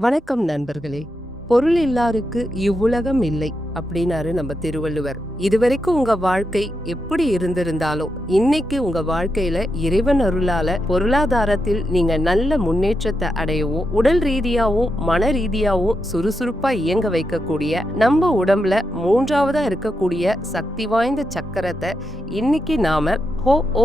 வணக்கம் நண்பர்களே. பொருள் இல்லாருக்கு இவ்வுலகம் இல்லை அப்படின்னாரு நம்ம திருவள்ளுவர். இதுவரைக்கும் உங்க வாழ்க்கை எப்படி இருந்திருந்தாலும் இன்னைக்கு உங்க வாழ்க்கையில இறைவன் அருளால பொருளாதாரத்தில் நீங்க நல்ல முன்னேற்றத்தை அடையவும் உடல் ரீதியாவும் மன ரீதியாவும் சுறுசுறுப்பா இயங்க வைக்கக்கூடிய நம்ம உடம்புல மூன்றாவதா இருக்கக்கூடிய சக்தி வாய்ந்த சக்கரத்தை இன்னைக்கு நாம ஹோ ஓ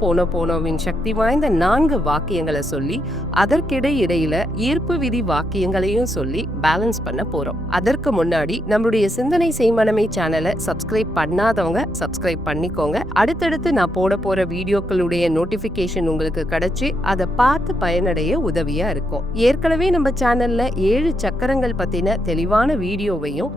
போனோ போனோவின் சக்தி வாய்ந்த நான்கு வாக்கியங்களை சொல்லி அதற்கிடையிடையில ஈர்ப்பு விதி வாக்கியங்களையும் சொல்லி பேலன்ஸ் பண்ண போறோம். அதற்கு முன்னாடி நம்மளுடைய சிந்தனை செய்மனமே சேனலை சப்ஸ்கிரைப் பண்ணாதவங்க சப்ஸ்கிரைப் பண்ணிக்கோங்க. அடுத்தடுத்து நான் போட போற வீடியோக்களுடைய நோட்டிபிகேஷன் உங்களுக்கு கிடைச்சி அதை பார்த்து பயனடைய உதவியா இருக்கும். ஏற்கனவே நம்ம சேனல்ல ஏழு சக்கரங்கள் பத்தின தெளிவான வீடியோவையும்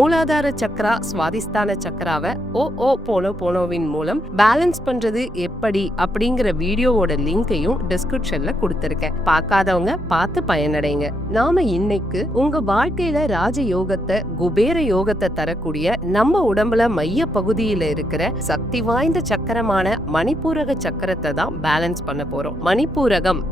மூலாதார சக்கரா சுவாதிஸ்தான சக்கராவை ஓ ஓ போனோ போனோவின் மூலம் பேலன்ஸ் பண்றது எப்படி அப்படிங்கிற வீடியோவோட லிங்கையும் டிஸ்கிரிப்ஷன்ல கொடுத்துருக்கேன். பார்க்காதவங்க பார்த்து பயனடைங்க. நாம இன்னைக்கு உங்க வாழ்க்கையில ராஜ யோகத்தை குபேர யோகத்தை தரக்கூடிய நம்ம உடம்புல மைய பகுதியில இருக்கிற சக்தி வாய்ந்த சக்கரமான மணிப்பூரக சக்கரத்தை தான் பேலன்ஸ் பண்ண போறோம். மணிப்பூரகம்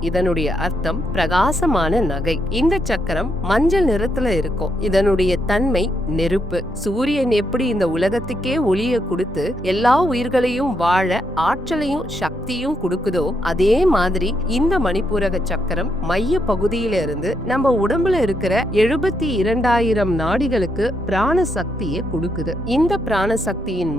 இதனுடைய அர்த்தம் பிரகாசமான நகை. இந்த சக்கரம் மஞ்சள் நிறத்துல இருக்கும். இதனுடைய தன்மை நெருப்பு. சூரியன் எப்படி இந்த உலகத்துக்கே ஒளிய கொடுத்து எல்லா உயிர்களையும் வாழ ஆற்றலையும் சக்தியும் கொடுக்குதோ அதே மாதிரி இந்த மணிப்பூரக சக்கரம் மைய பகுதியில இருந்து நம்ம உடம்புல இருக்கிற எழுபத்தி இரண்டாயிரம் நாடிகளுக்கு பிராண சக்தியை கொடுக்குது. இந்த பிராண சக்தியின்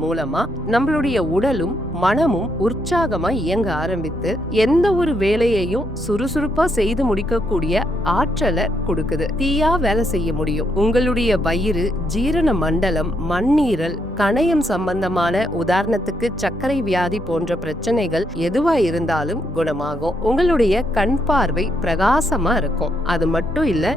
மூலமா நம்மளுடைய உடலும் மனமும் உற்சாகமா இயங்க ஆரம்பித்து எந்த ஒரு வேலையையும் சுறுசுறுப்பா செய்து முடிக்கக்கூடிய ஆற்றலை கொடுக்குது. தீயா வேலை செய்ய முடியும். உங்களுடைய வயிறு ஜீரண மண்டலம் மண்ணீரல் கணையம் சம்பந்தமான உதாரணத்துக்கு சர்க்கரை வியாதி போன்ற பிரச்சனை பிரச்சனைகள் எதுவா இருந்தாலும் குணமாகும். உங்களுடைய கண் பார்வை பிரகாசமா இருக்கும். அது மட்டும் இல்ல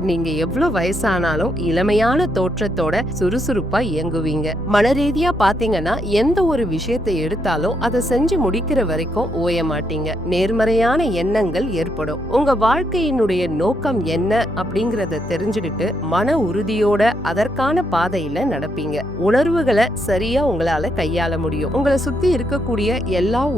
நீங்க எவ்வளவு வயசானாலும் இளமையான தோற்றத்தோட சுறுசுறுப்பா இயங்குவீங்க. மனரீதியா பாத்தீங்கன்னா எந்த ஒரு விஷயத்தை எடுத்தாலும் அதை செஞ்சு முடிக்கிற வரைக்கும் ஓய மாட்டீங்க. நேர்மறையான எண்ணங்கள் ஏற்படும். உங்க வாழ்க்கையினுடைய நோக்கம் என்ன அப்படிங்கறத தெரிஞ்சுக்கிட்டு மன உறுதியோட அதற்கான பாதையில நடப்பீங்க. உணர்வுகளை சரியா உங்களால கையாள முடியும். உங்களை சுத்தி இருக்கக்கூடிய எல்லா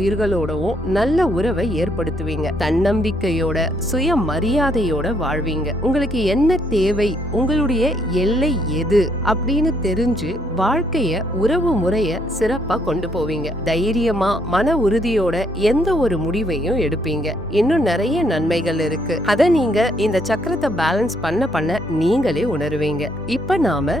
உயிர்களோடவும் நல்ல உறவை ஏற்படுத்துவீங்க. தன்னம்பிக்கையோட சுய மரியாதையோட வாழ்வீங்க. உங்களுக்கு என்ன தேவை? உங்களுடைய எல்லை எது? அப்படின்னு தெரிஞ்சு வாழ்க்கைய உறவு முறைய சிறப்பா கொண்டு போவீங்க. தைரியமா மன உறுதியோட எந்த ஒரு முடிவையும் எடுப்பீங்க. இன்னும் நிறைய நன்மைகள் இருக்கு. அத நீங்க இந்த சக்கரத்தை பேலன்ஸ் பண்ண பண்ண நீங்களே உணருவீங்க. இப்ப நாம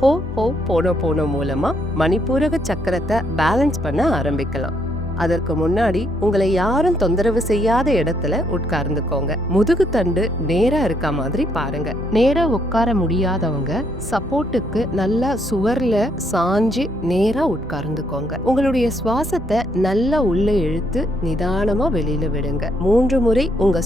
ஹோ ஹோ போனோ போனோ மூலமா மணிப்பூரக சக்கரத்தை பேலன்ஸ் பண்ண ஆரம்பிக்கலாம். அதற்கு முன்னாடி உங்களை யாரும் தொந்தரவு செய்யாத இடத்துல உட்கார்ந்துக்கோங்க. முதுகு தண்டு நேரா இருக்க மாதிரி பாருங்க. நேரா உட்கார முடியாதவங்க சப்போர்ட்டுக்கு நல்லா சுவர்ல சாஞ்சு நேரா உட்கார்ந்துக்கோங்க. உங்களுடைய சுவாசத்தை நல்லா உள்ள இழுத்து நிதானமா வெளியில விடுங்க. மூன்று முறை உங்க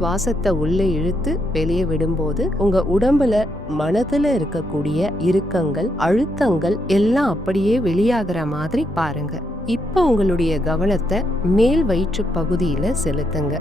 சுவாசத்தை உள்ள இழுத்து வெளியே விடும்போது உங்க உடம்புல மனதுல இருக்கக்கூடிய இறுக்கங்கள் அழுத்தங்கள் எல்லாம் அப்படியே வெளியாகிற மாதிரி பாருங்க. இப்போ உங்களுடைய கவனத்தை மேல் வயிற்று பகுதியில் செலுத்துங்க.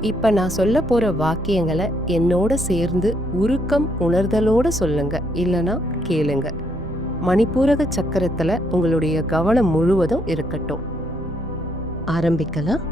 இப்போ நான் சொல்ல போகிற வாக்கியங்களை என்னோட சேர்ந்து உருக்கம் உணர்தலோடு சொல்லுங்க. இல்லைனா கேளுங்க. மணிப்பூரக சக்கரத்தில் உங்களுடைய கவனம் முழுவதும் இருக்கட்டும். ஆரம்பிக்கலாம்.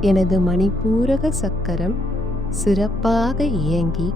எனது மணிப்பூரக சக்கரம் சிறப்பாக இயங்கி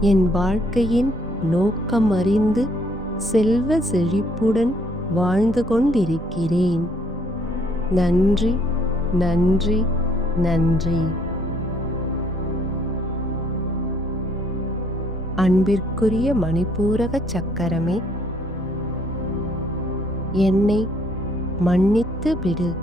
என் வாழ்க்கையின் நோக்கம் அறிந்து செல்வ செழிப்புடன் வாழ்ந்து கொண்டிருக்கிறேன். நன்றி நன்றி நன்றி. அன்பிற்குரிய மணிப்பூரக சக்கரமே என்னை மன்னித்து விடு.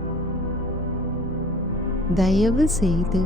தயவு செய்து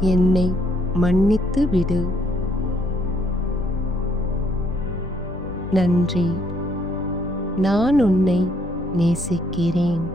என்னை மன்னித்து விடு. நன்றி. நான் உன்னை நேசிக்கிறேன்.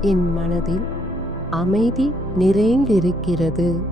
என் மனதில் அமைதி நிறைந்திருக்கிறது.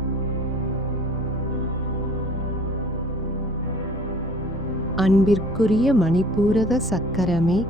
அன்பிற்குரிய மணிப்பூரக சக்கரமே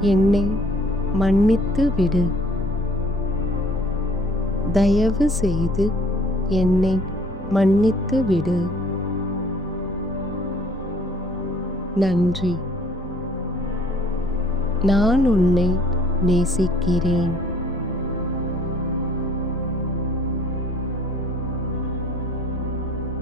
என்னை மன்னித்து விடு. தயவு செய்து என்னை மன்னித்து விடு. நன்றி. நான் உன்னை நேசிக்கிறேன்.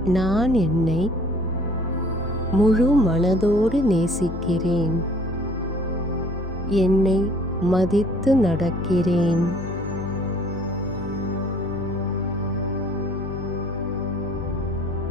நான் என்னை முழு மனதோடு நேசிக்கிறேன். என்னை மதித்து நடக்கிறேன்.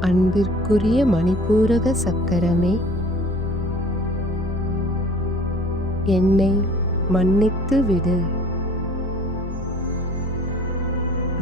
அன்பிற்குரிய மணிப்பூரக சக்கரமே. என்னை மன்னித்து விடு.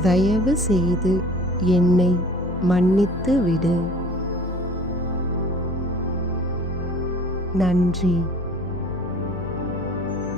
தயவு செய்து என்னை மன்னித்து விடு. நன்றி.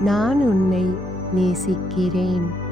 நான் உன்னை நேசிக்கிறேன்.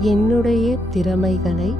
என்னுடைய திறமைகளை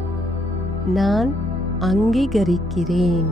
நான் அங்கீகரிக்கிறேன்.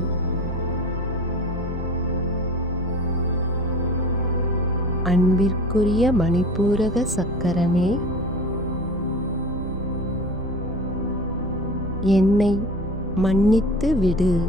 அன்பிற்குரிய மணிப்பூரக சக்கரமே என்னை மன்னித்து விடு.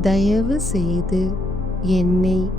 தயவு செய்து என்னை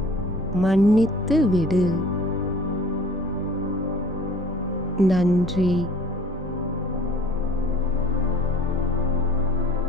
மன்னித்து விடு. நன்றி.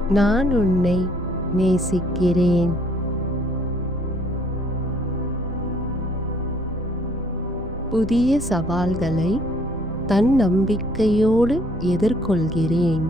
நான் உன்னை நேசிக்கிறேன். புதிய சவால்களை தன் நம்பிக்கையோடு எதிர்கொள்கிறேன்.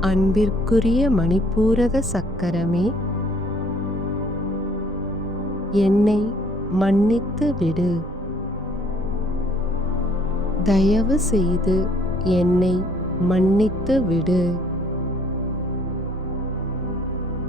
அன்பிற்குரிய மணிப்பூரக சக்கரமே என்னை மன்னித்து விடு. தயவு செய்து என்னை மன்னித்து விடு.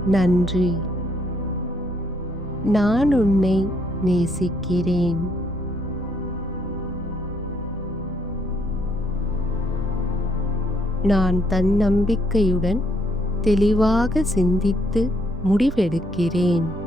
நன்றி. நான் உன்னை நேசிக்கிறேன். நான் தன்னம்பிக்கையுடன் தெளிவாக சிந்தித்து முடிவெடுக்கிறேன்.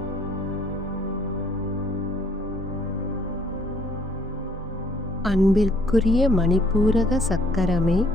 அன்பிற்குரிய மணிப்பூரக சக்கரமே.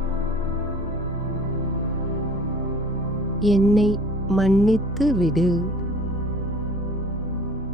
என்னை மன்னித்து விடு.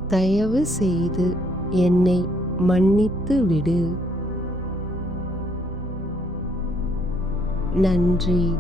தயவு செய்து என்னை மன்னித்து விடு. நன்றி.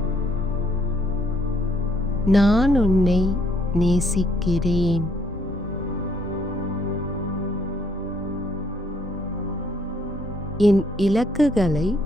நான் உன்னை நேசிக்கிறேன். என் இலக்குகளை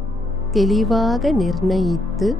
தெளிவாக நிர்ணயித்து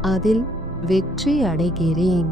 அதில் வெற்றி அடைகிறேன்.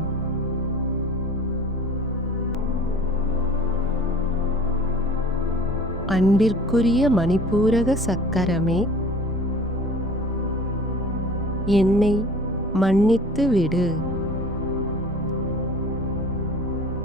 அன்பிற்குரிய மணிப்பூரக சக்கரமே என்னை மன்னித்து விடு.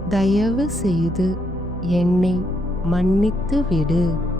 தயவு செய்து என்னை மன்னித்து விடு.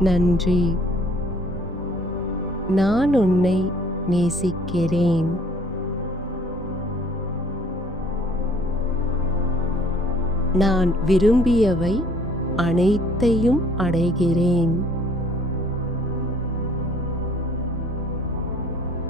நன்றி. நான் உன்னை நேசிக்கிறேன். நான் விரும்பியவை அனைத்தையும் அடைகிறேன்.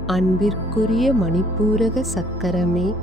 அன்பிற்குரிய மணிப்பூரக சக்கரமே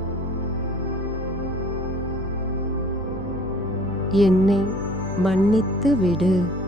என்னை மன்னித்து விடு.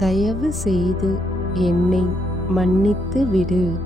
தயவு செய்து என்னை மன்னித்து விடு.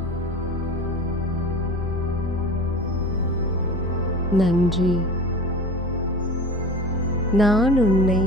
நன்றி. நான் உன்னை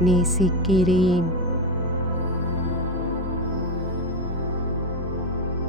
நேசிக்கிறேன்.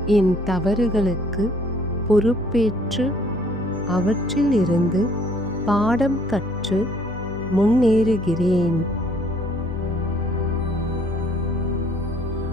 என் தவறுகளுக்கு பொறுப்பேற்று அவற்றிலிருந்து பாடம் கற்று முன்னேறுகிறேன்.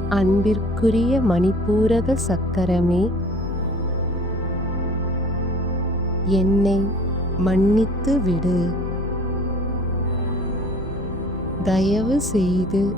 அன்பிற்குரிய மணிப்பூரக சக்கரமே. என்னை மன்னித்து விடு. தயவு செய்து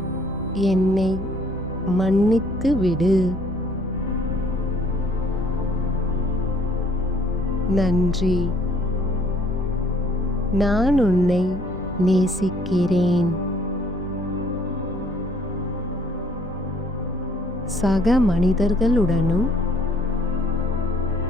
என்னை மன்னித்து விடு. நன்றி. நான் உன்னை நேசிக்கிறேன். சக மனிதர்களுடனும்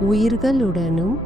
உயிர்களுடனும்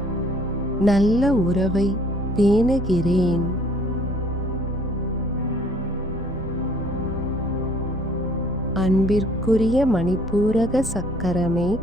நல்ல உறவை பேணுகிறேன். அன்பிற்குரிய மணிப்பூரக சக்கரமே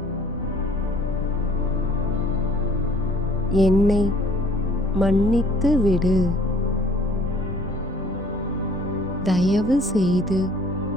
என்னை மன்னித்து விடு. தயவு செய்து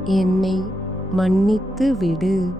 என்னை மன்னித்து விடு.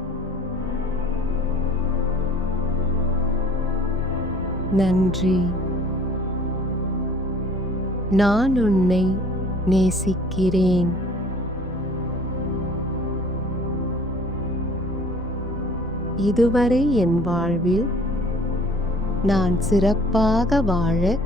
நன்றி. நான் உன்னை நேசிக்கிறேன். இதுவரை என் வாழ்வில் நான் சிறப்பாக வாழ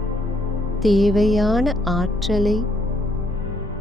தேவையான ஆற்றலை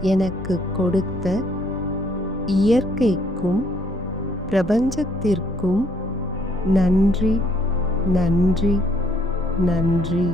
எனக்கு கொடுத்த இயற்கைக்கும் பிரபஞ்சத்திற்கும் நன்றி நன்றி நன்றி.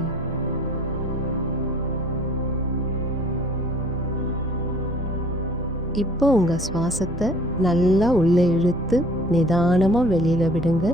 இப்போ உங்க சுவாசத்தை நல்லா உள்ள இழுத்து நிதானமா வெளியில விடுங்க.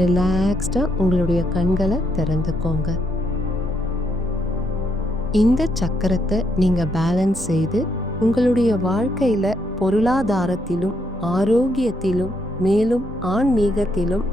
ரிலாக்ஸ்டா உங்களுடைய கண்களை திறந்துக்கோங்க. இந்த சக்கரத்தை நீங்க பேலன்ஸ் செய்து உங்களுடைய வாழ்க்கையில பொருளாதாரத்திலும் ஆரோக்கியத்திலும் மேலும் ஆன்மீகத்திலும்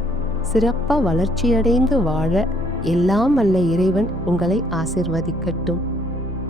சிறப்பாக வளர்ச்சியடைந்து வாழ எல்லாம் அல்ல இறைவன் உங்களை ஆசிர்வதிக்கட்டும்.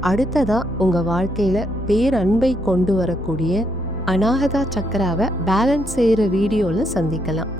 அடுத்ததா உங்க வாழ்க்கையில பேரன்பை கொண்டு வரக்கூடிய அநாகதா சக்கராவை பேலன்ஸ் செய்யற வீடியோல சந்திக்கலாம்.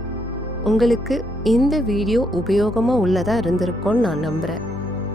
உங்களுக்கு இந்த வீடியோ உபயோகமா உள்ளதா இருந்திருக்கும்னு நான் நம்புறேன்.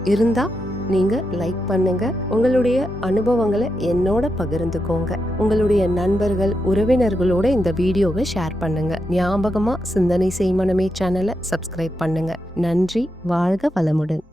இருந்தா நீங்க லைக் பண்ணுங்க. உங்களுடைய அனுபவங்களை என்னோட பகிர்ந்துக்கோங்க. உங்களுடைய நண்பர்கள் உறவினர்களோட இந்த வீடியோவை ஷேர் பண்ணுங்க. ஞாபகமா சிந்தனை செய்மனமே சேனலை சப்ஸ்கிரைப் பண்ணுங்க. நன்றி வாழ்க வளமுடன்.